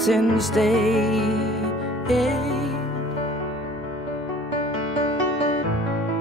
hurts instead.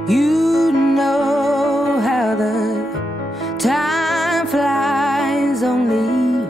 You know how the time flies only.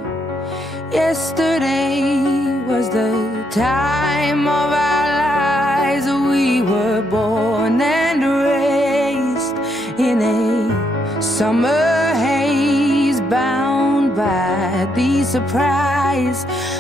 Yesterday was the time of our lives. We were born and raised in a summer haze, bound by the surprise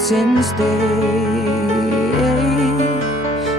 hurts Day.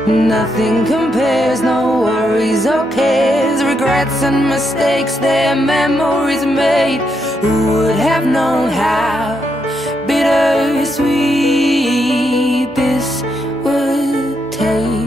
Nothing compares, no worries or cares, regrets and mistakes, they're memories made. Who would have known how bittersweet this would taste?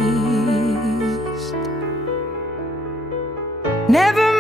Never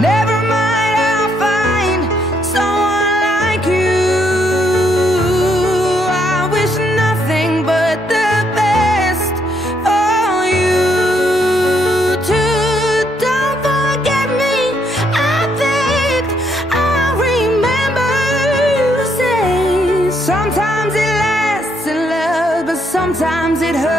Never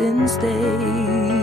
instead.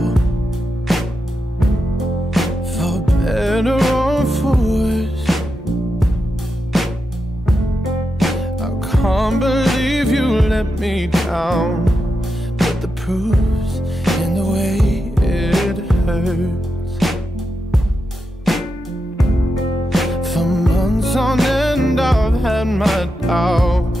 For months on end, I've had my doubts,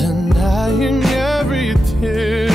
denying every tear.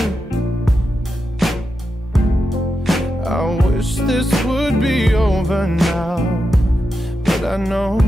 I wish this would be over now, but I know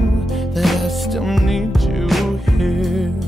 that I still need you here.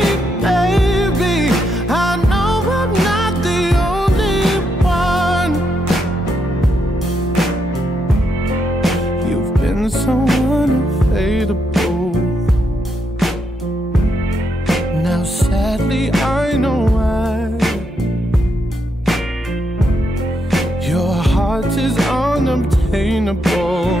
Unobtainable,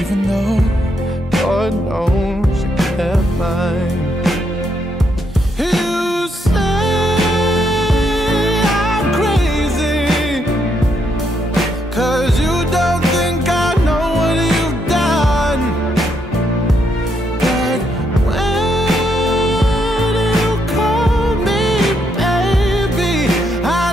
even though God knows you kept mine.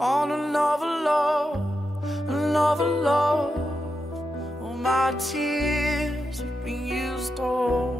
on another love, another love. All my tears have been used up.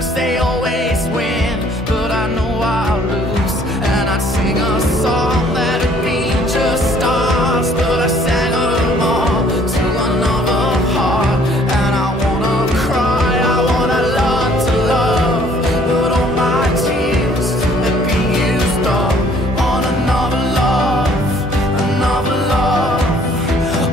Cause they always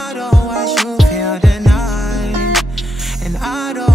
I don't watch you feel denied, and I don't.